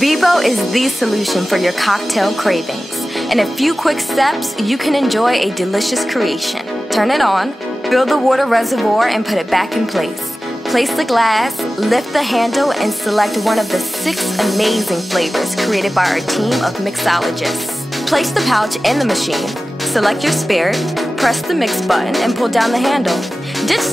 Bibo is the solution for your cocktail cravings. In a few quick steps, you can enjoy a delicious creation. Turn it on, fill the water reservoir, and put it back in place. Place the glass, lift the handle, and select one of the six amazing flavors created by our team of mixologists. Place the pouch in the machine, select your spirit, press the mix button, and pull down the handle. Ditch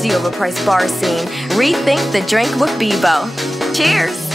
the overpriced bar scene. Rethink the drink with Bibo. Cheers!